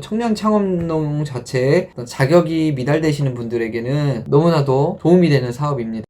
청년 창업농 자체에 자격이 미달되시는 분들에게는 너무나도 도움이 되는 사업입니다.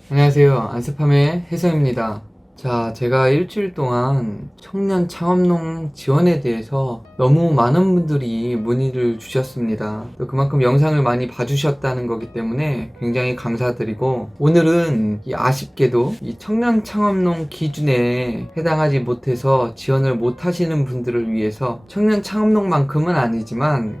안녕하세요. 안스팜의 혜성입니다. 자, 제가 일주일 동안 청년 창업농 지원에 대해서 너무 많은 분들이 문의를 주셨습니다. 또 그만큼 영상을 많이 봐주셨다는 거기 때문에 굉장히 감사드리고 오늘은 이 아쉽게도 이 청년 창업농 기준에 해당하지 못해서 지원을 못 하시는 분들을 위해서 청년 창업농만큼은 아니지만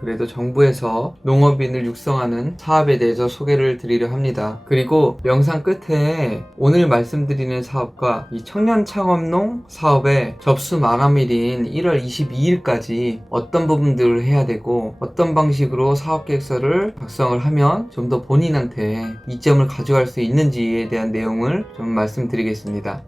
그래도 정부에서 농업인을 육성하는 사업에 대해서 소개를 드리려 합니다. 그리고 영상 끝에 오늘 말씀드리는 사업과 이 청년 창업농 사업의 접수 마감일인 1월 22일까지 어떤 부분들을 해야 되고 어떤 방식으로 사업 계획서를 작성을 하면 좀 더 본인한테 이점을 가져갈 수 있는지에 대한 내용을 좀 말씀드리겠습니다.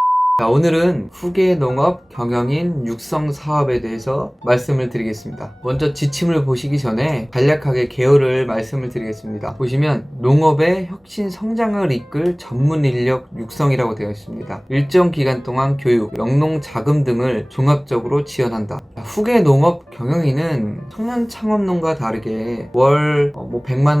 자, 오늘은 후계 농업 경영인 육성 사업에 대해서 말씀을 드리겠습니다. 먼저 지침을 보시기 전에 간략하게 개요를 말씀을 드리겠습니다. 보시면 농업의 혁신 성장을 이끌 전문 인력 육성이라고 되어 있습니다. 일정 기간 동안 교육, 영농 자금 등을 종합적으로 지원한다. 자, 후계 농업 경영인은 청년 창업농과 다르게 월 어, 뭐 100만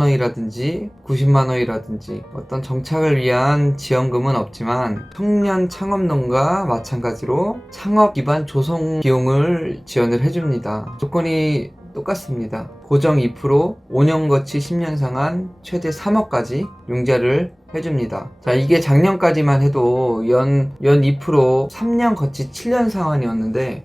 원이라든지 90만 원이라든지 어떤 정착을 위한 지원금은 없지만 청년 창업농 과 마찬가지로 창업 기반 조성 비용을 지원을 해줍니다. 조건이 똑같습니다. 고정 2%, 5년 거치 10년 상한 최대 3억까지 융자를 해줍니다. 자, 이게 작년까지만 해도 연, 연 2%, 3년 거치 7년 상한이었는데,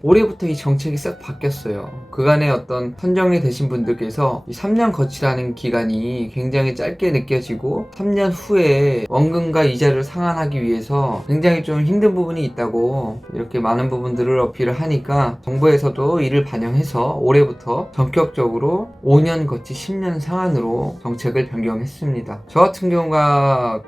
올해부터 이 정책이 싹 바뀌었어요. 그간에 어떤 선정이 되신 분들께서 이 3년 거치라는 기간이 굉장히 짧게 느껴지고, 3년 후에 원금과 이자를 상환하기 위해서 굉장히 좀 힘든 부분이 있다고 이렇게 많은 부분들을 어필을 하니까, 정부에서도 이를 반영해서 올해부터 전격적으로 5년 거치 10년 상한으로 정책을 변경했습니다. 저 같은 경우가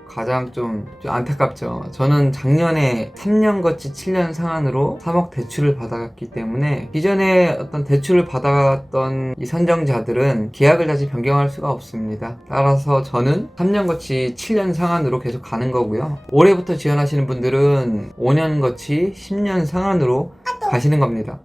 가장 좀, 좀 안타깝죠. 저는 작년에 3년 거치 7년 상한으로 3억 대출을 받아갔기 때문에 기존에 어떤 대출을 받아갔던 이 선정자들은 계약을 다시 변경할 수가 없습니다. 따라서 저는 3년 거치 7년 상한으로 계속 가는 거고요. 올해부터 지원하시는 분들은 5년 거치 10년 상한으로 가시는 겁니다.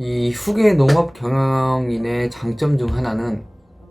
이 후계 농업 경영인의 장점 중 하나는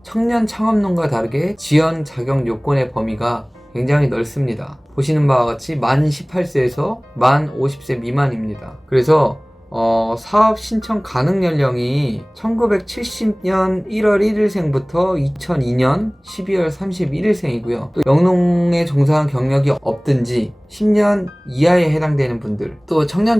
청년 창업농과 다르게 지원 자격 요건의 범위가 굉장히 넓습니다. 보시는 바와 같이 만 18세에서 만 50세 미만입니다. 그래서 어, 사업 신청 가능 연령이 1970년 1월 1일생부터 2002년 12월 31일생이고요. 또 영농에 종사한 경력이 없든지 10년 이하에 해당되는 분들 또 청년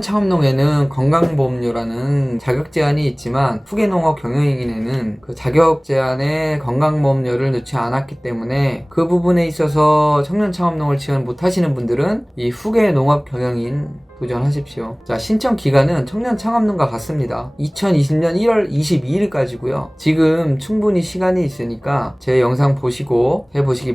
창업농에는 건강보험료라는 자격 제한이 있지만 후계농업 경영인에는 그 자격 제한에 건강보험료를 넣지 않았기 때문에 그 부분에 있어서 청년 창업농을 지원 못하시는 분들은 이 후계농업 경영인 도전하십시오. 자, 신청 기간은 청년 창업농과 같습니다. 2020년 1월 22일까지고요. 지금 충분히 시간이 있으니까 제 영상 보시고 해보시기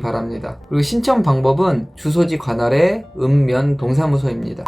바랍니다. 그리고 신청 방법은 주소지 관할의 읍면 동사무소입니다.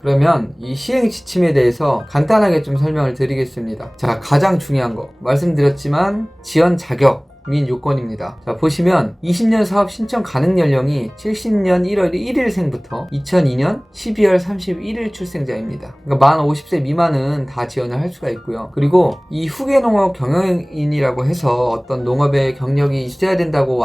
그러면 이 시행 지침에 대해서 간단하게 좀 설명을 드리겠습니다. 자, 가장 중요한 거 말씀드렸지만 지원 자격 민 요건입니다. 자, 보시면 20년 사업 신청 가능 연령이 70년 1월 1일생부터 2002년 12월 31일 출생자입니다. 그러니까 만 50세 미만은 다 지원을 할 수가 있고요. 그리고 이 후계 농업 경영인이라고 해서 어떤 농업의 경력이 있어야 된다고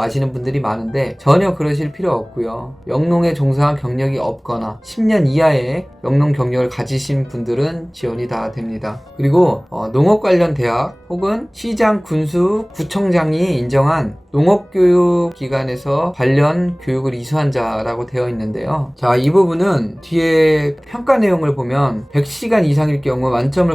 아시는 분들이 많은데 전혀 그러실 필요 없고요. 영농에 종사한 경력이 없거나 10년 이하의 영농 경력을 가지신 분들은 지원이 다 됩니다. 그리고 어, 농업 관련 대학 혹은 시장, 군수, 구청장이 인정한 농업교육기관에서 관련 교육을 이수한 자라고 되어 있는데요. 자, 이 부분은 뒤에 평가 내용을 보면 100시간 이상일 경우 만점을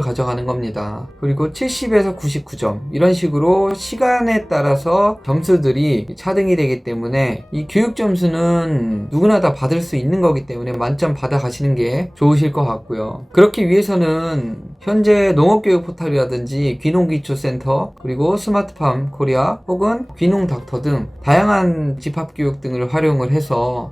가져가는 겁니다. 그리고 70에서 99점 이런 식으로 시간에 따라서 점수들이 차등이 되기 때문에 이 교육 점수는 누구나 다 받을 수 있는 거기 때문에 만점 받아 가시는 게 좋으실 것 같고요. 그렇기 위해서는 현재 농업교육 포털이라든지 귀농기초센터 그리고 스마트팜 코리아 혹은 귀농 닥터 등 다양한 집합교육 등을 활용을 해서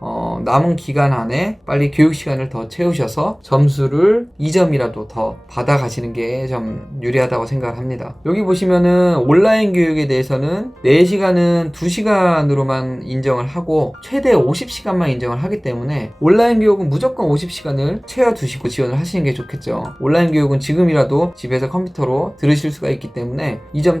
어, 남은 기간 안에 빨리 교육 시간을 더 채우셔서 점수를 2점이라도 더 받아가시는 게 좀 유리하다고 생각을 합니다. 여기 보시면은 온라인 교육에 대해서는 4시간은 2시간으로만 인정을 하고 최대 50시간만 인정을 하기 때문에 온라인 교육은 무조건 50시간을 채워두시고 지원을 하시는 게 좋겠죠. 온라인 교육은 지금이라도 집에서 컴퓨터로 들으실 수가 있기 때문에 이 점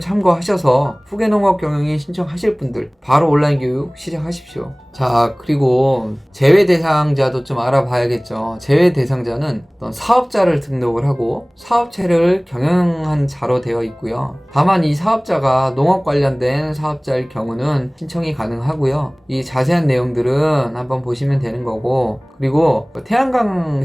참고하셔서 후계농업 경영인 신청하 실 분들 바로 온라인 교육 시작하십시오. 자, 그리고 제외 대상자도 좀 알아봐야겠죠. 제외 대상자는 어떤 사업자를 등록을 하고 사업체를 경영한 자로 되어 있고요. 다만 이 사업자가 농업 관련된 사업자일 경우는 신청이 가능하고요. 이 자세한 내용들은 한번 보시면 되는 거고, 그리고 태양광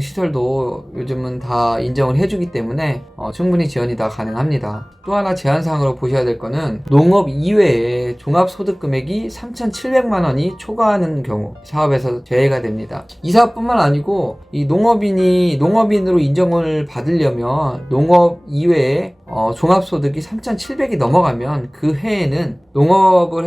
시설도 요즘은 다 인정을 해주기 때문에 어, 충분히 지원이 다 가능합니다. 또 하나 제한사항으로 보셔야 될 거는 농업 이외에 종합소득 금액이 3,700만 원이 초과하는 경우 사업에서 제외가 됩니다. 이 사업뿐만 아니고 이 농업인이 농업인으로 인정을 받으려면 농업 이외에 어, 종합소득이 3,700이 넘어가면 그 해에는 농업을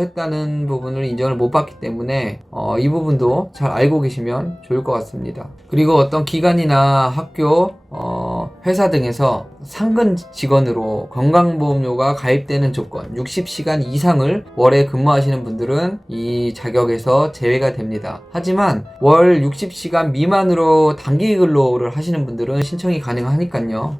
했다는 부분을 인정을 못 받기 때문에 어, 이 부분도 잘 알고 계시면 좋을 것 같습니다. 그리고 어떤 기관이나 학교, 어, 회사 등에서 상근 직원으로 건강보험료가 가입되는 조건 60시간 이상을 월에 근무하시는 분들은 이 자격에서 제외가 됩니다. 하지만 월 60시간 미만으로 단기 근로를 하시는 분들은 신청이 가능하니까요.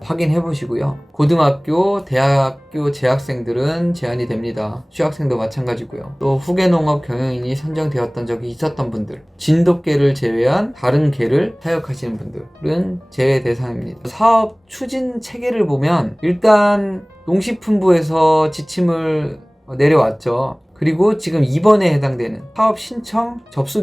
확인해 보시고요. 고등 학교, 대학교 재학생들은 제한이 됩니다. 취학생도 마찬가지고요. 또 후계 농업 경영인이 선정되었던 적이 있었던 분들, 진돗개를 제외한 다른 개를 사육하시는 분들은 제외 대상입니다. 사업 추진 체계를 보면 일단 농식품부에서 지침을 내려왔죠. 그리고 지금 이번에 해당되는 사업 신청 접수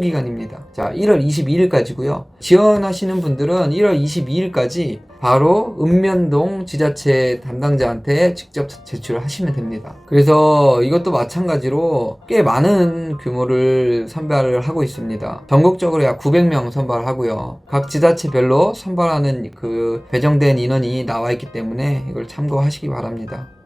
기간입니다. 자, 1월 22일까지고요. 지원하시는 분들은 1월 22일까지 바로 읍면동 지자체 담당자한테 직접 제출을 하시면 됩니다. 그래서 이것도 마찬가지로 꽤 많은 규모를 선발을 하고 있습니다. 전국적으로 약 900명 선발을 하고요. 각 지자체별로 선발하는 그 배정된 인원이 나와 있기 때문에 이걸 참고하시기 바랍니다.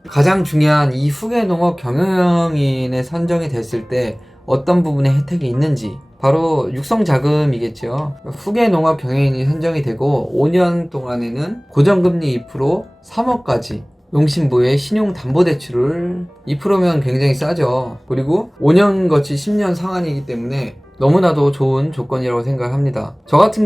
가장 중요한 이 후계 농업 경영인에 선정이 됐을 때 어떤 부분에 혜택이 있는지 바로 육성 자금이겠죠. 후계 농업 경영인이 선정이 되고 5년 동안에는 고정금리 2% 3억까지 농심부의 신용담보대출을 2%면 굉장히 싸죠. 그리고 5년 거치 10년 상한이기 때문에 너무나도 좋은 조건이라고 생각합니다. 저 같은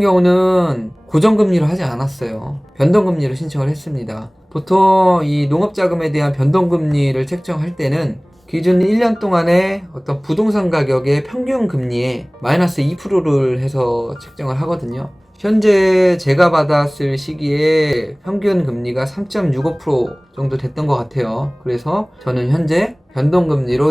경우는 고정금리로 하지 않았어요. 변동금리로 신청을 했습니다. 보통 이 농업자금에 대한 변동금리를 책정할 때는 기준 1년 동안의 어떤 부동산 가격의 평균 금리에 마이너스 2%를 해서 책정을 하거든요. 현재 제가 받았을 시기에 평균 금리가 3.65% 정도 됐던 것 같아요. 그래서 저는 현재 변동금리로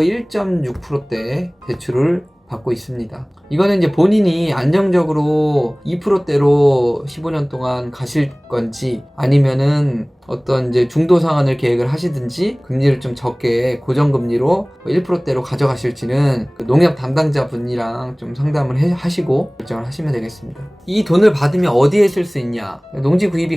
1.6%대 대출을 받고 있습니다. 이거는 이제 본인이 안정적으로 2%대로 15년 동안 가실 건지 아니면은 어떤 이제 중도 상환을 계획을 하시든지 금리를 좀 적게 고정금리로 1%대로 가져가실지는 그 농협 담당자분이랑 좀 상담을 해- 하시고 결정을 하시면 되겠습니다. 이 돈을 받으면 어디에 쓸 수 있냐? 농지 구입이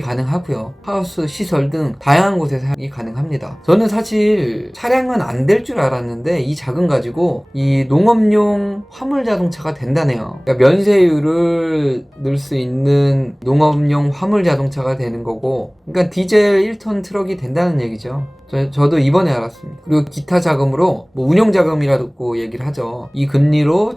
가능하고요. 하우스 시설 등 다양한 곳에 사용이 가능합니다. 저는 사실 차량은 안 될 줄 알았는데 이 자금 가지고 이 농업용 화물 자동차가 된다네요. 그러니까 면세율을 넣을 수 있는 농업용 화물 자동차가 되는 거고, 그러니까 디젤 1톤 트럭이 된다는 얘기죠. 저, 저도 이번에 알았습니다. 그리고 기타 자금으로 뭐 운용 자금이라고 얘기를 하죠. 이 금리로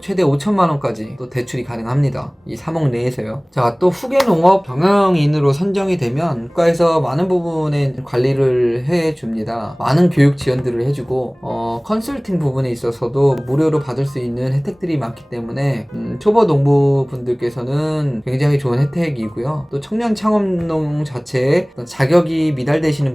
최대 5천만 원까지 또 대출이 가능합니다. 이 3억 내에서요. 자, 또 후계 농업 경영인으로 선정이 되면 국가에서 많은 부분에 관리를 해 줍니다. 많은 교육 지원들을 해 주고 어, 컨설팅 부분에 있어서도 무료로 받을 수 있는 혜택들이 많기 때문에 음, 초보 농부분들께서는 굉장히 좋은 혜택이고요. 또 청년 창업농 자체에 자격이 미달되시는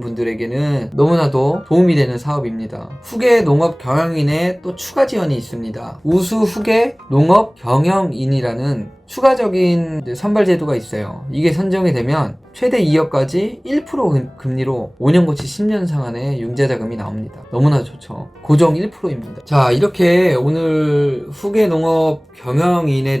분들에게는 너무나 도 도움이 되는 사업입니다. 후계 농업 경영인의 또 추가 지원이 있습니다. 우수 후계 농업 경영인이라는 추가적인 선발 제도가 있어요. 이게 선정이 되면 최대 2억까지 1% 금- 금리로 5년 고치 10년 상한의 융자자금이 나옵니다. 너무나 좋죠. 고정 1%입니다. 자, 이렇게 오늘 후계 농업 경영인에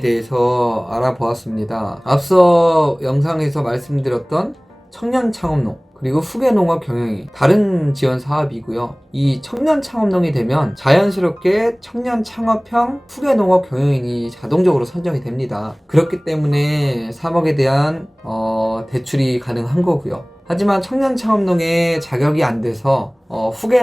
대해서 알아보았습니다. 앞서 영상에서 말씀드렸던 청년 창업농 그리고 후계 농업 경영이 다른 지원 사업이고요. 이 청년 창업농이 되면 자연스럽게 청년 창업형 후계 농업 경영인이 자동적으로 선정이 됩니다. 그렇기 때문에 3억에 대한 어, 대출이 가능한 거고요. 하지만 청년 창업농에 자격이 안 돼서 어, 후계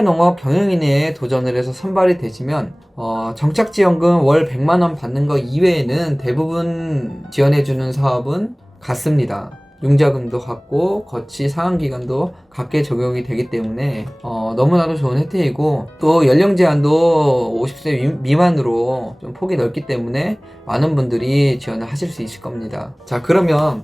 농업 경영인에 도전을 해서 선발이 되시면 어, 정착지원금 월 100만 원 받는 거 이외에는 대부분 지원해주는 사업은 같습니다. 융자금도 같고 거치 상한 기간도 같게 적용이 되기 때문에 어, 너무나도 좋은 혜택이고 또 연령 제한도 50세 미만으로 좀 폭이 넓기 때문에 많은 분들이 지원을 하실 수 있을 겁니다. 자 그러면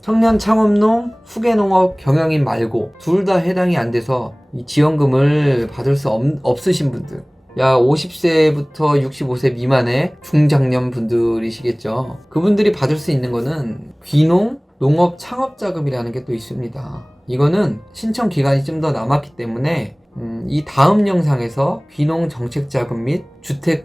청년 창업농 후계농업 경영인 말고 둘 다 해당이 안 돼서 이 지원금을 받을 수 없, 없으신 분들 야 50세부터 65세 미만의 중장년 분들이시겠죠. 그분들이 받을 수 있는 거는 귀농 농업 창업 자금이라는 게 또 있습니다. 이거는 신청 기간이 좀 더 남았기 때문에 음, 이 다음 영상에서 귀농 정책 자금 및 주택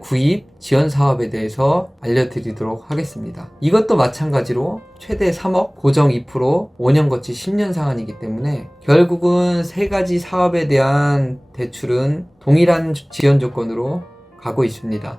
구입 지원 사업에 대해서 알려드리도록 하겠습니다. 이것도 마찬가지로 최대 3억, 고정 2%, 5년 거치 10년 상한이기 때문에 결국은 세 가지 사업에 대한 대출은 동일한 지원 조건으로 가고 있습니다.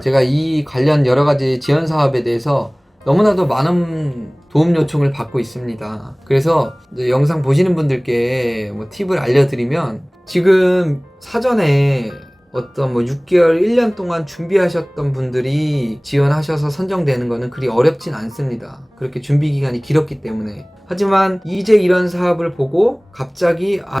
제가 이 관련 여러 가지 지원 사업에 대해서 너무나도 많은 도움 요청을 받고 있습니다. 그래서 영상 보시는 분들께 뭐 팁을 알려드리면 지금 사전에 어떤 뭐 6개월, 1년 동안 준비하셨던 분들이 지원하셔서 선정되는 거는 그리 어렵진 않습니다. 그렇게 준비 기간이 길었기 때문에. 하지만 이제 이런 사업을 보고 갑자기 아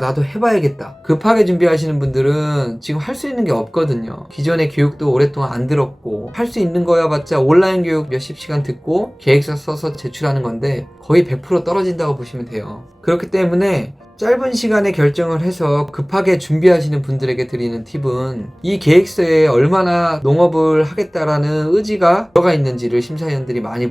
나도 해봐야겠다. 급하게 준비하시는 분들은 지금 할 수 있는 게 없거든요. 기존의 교육도 오랫동안 안 들었고 할 수 있는 거야 봤자 온라인 교육 몇십 시간 듣고 계획서 써서 제출하는 건데 거의 100% 떨어진다고 보시면 돼요. 그렇기 때문에 짧은 시간에 결정을 해서 급하게 준비하시는 분들에게 드리는 팁은 이 계획서에 얼마나 농업을 하겠다라는 의지가 들어가 있는지를 심사위원들이 많이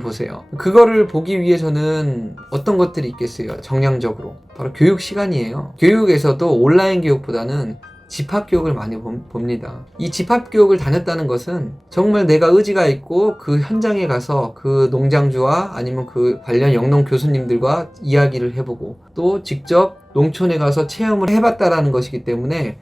보세요. 그거를 보기 위해서는 어떤 것들이 있겠어요? 정량적으로. 바로 교육 시간이에요. 교육에서도 온라인 교육보다는 집합교육을 많이 봅니다. 이 집합교육을 다녔다는 것은 정말 내가 의지가 있고 그 현장에 가서 그 농장주와 아니면 그 관련 영농 교수님들과 이야기를 해보고 또 직접 농촌에 가서 체험을 해봤다라는 것이기 때문에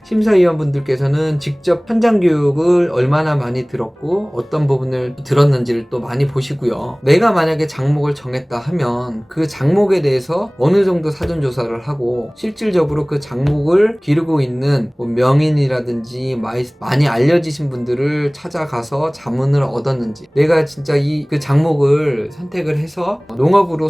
심사위원분들께서는 직접 현장 교육을 얼마나 많이 들었고 어떤 부분을 들었는지를 또 많이 보시고요. 내가 만약에 장목을 정했다 하면 그 장목에 대해서 어느 정도 사전 조사를 하고 실질적으로 그 장목을 기르고 있는 뭐 명인이라든지 많이 알려지신 분들을 찾아가서 자문을 얻었는지 내가 진짜 이 그 장목을 선택을 해서 농업으로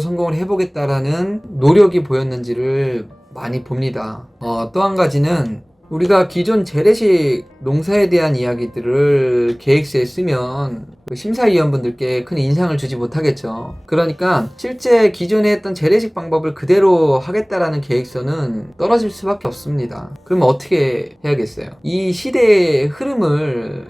성공을 해보겠다라는 노력이 보였는지를 많이 봅니다. 어, 또 한 가지는 우리가 기존 재래식 농사에 대한 이야기들을 계획서에 쓰면 그 심사위원분들께 큰 인상을 주지 못하겠죠. 그러니까 실제 기존에 했던 재래식 방법을 그대로 하겠다라는 계획서는 떨어질 수밖에 없습니다. 그러면 어떻게 해야겠어요? 이 시대의 흐름을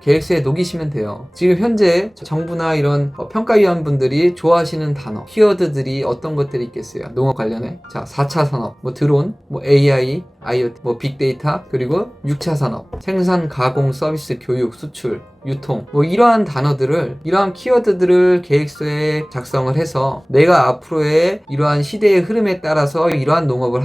계획서에 녹이시면 돼요. 지금 현재 정부나 이런 평가위원분들이 좋아하시는 단어, 키워드들이 어떤 것들이 있겠어요? 농업 관련해. 자, 4차 산업, 뭐 드론, 뭐 AI, IoT, 뭐 빅데이터, 그리고 6차 산업, 생산, 가공, 서비스, 교육, 수출, 유통 뭐 이러한 단어들을 이러한 키워드들을 계획서에 작성을 해서 내가 앞으로의 이러한 시대의 흐름에 따라서 이러한 농업을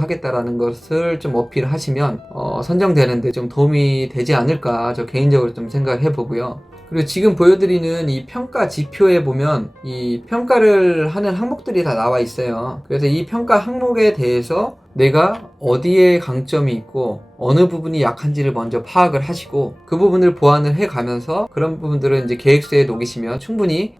하겠다라는 것을 좀 어필하시면 어, 선정되는데 좀 도움이 되지 않을까 저 개인적으로 좀 생각을 해보고요. 그리고 지금 보여드리는 이 평가 지표에 보면 이 평가를 하는 항목들이 다 나와 있어요. 그래서 이 평가 항목에 대해서 내가 어디에 강점이 있고 어느 부분이 약한지를 먼저 파악을 하시고 그 부분을 보완을 해 가면서 그런 부분들은 이제 계획서에 녹이시면 충분히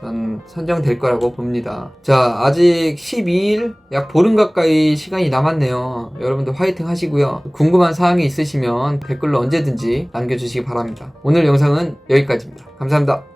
전 선정될 거라고 봅니다. 자, 아직 12일 약 보름 가까이 시간이 남았네요. 여러분들 화이팅 하시고요. 궁금한 사항이 있으시면 댓글로 언제든지 남겨주시기 바랍니다. 오늘 영상은 여기까지입니다. 감사합니다.